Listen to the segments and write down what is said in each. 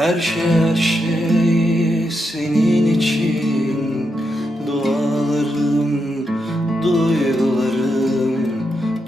Her şey her şey senin için. Dualarım, duygularım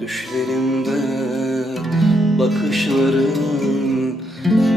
Düşlerimde bakışlarım.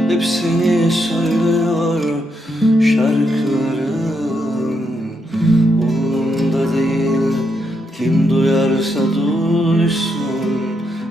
Hep seni söylüyor şarkılarım. Umurumda değil. Kim duyarsa duysun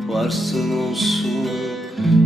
Varsın olsun.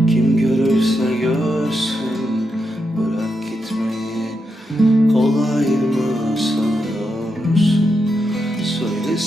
Kim görürse görsün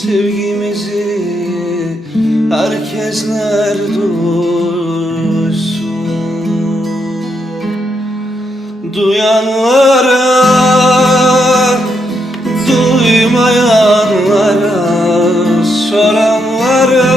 sevgimizi herkesler duysun. Duyanlara, duymayanlara, soranlara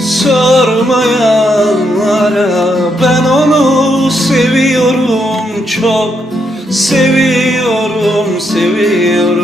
sormayanlara. Ben onu seviyorum çok seviyorum seviyorum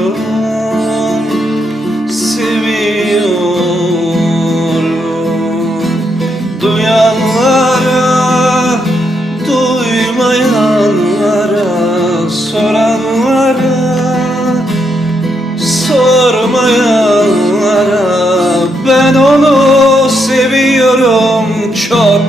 çok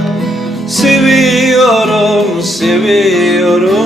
seviyorum seviyorum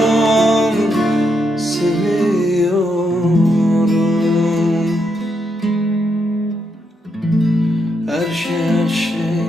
seviyorum. Her şey her şey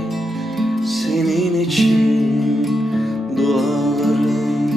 senin için. Dualarım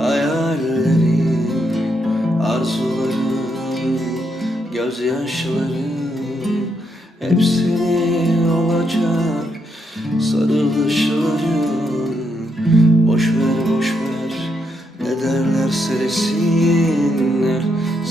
hayallerim arzularım gözyaşlarım hep senin olacak sarılışlarım boş ver boş ver. Ne derlerse desinler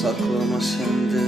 saklama sende.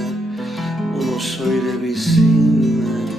Bunu söyle bilsinler.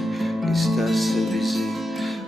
İsterse bizi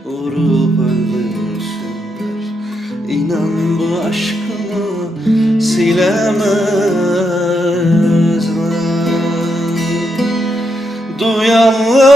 vurup öldürsünler. İnan bu aşkımı silemezler. Duyanlara,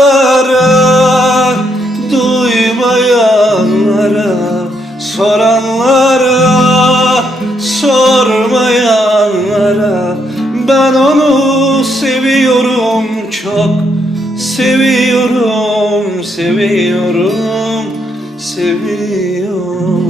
seviyorum, seviyorum, seviyorum.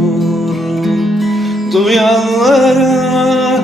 Duyanlara,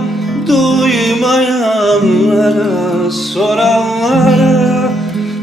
duymayanlara, soranlara,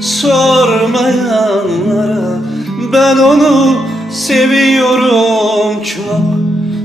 sormayanlara. Ben onu seviyorum çok,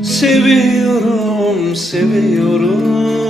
seviyorum, seviyorum,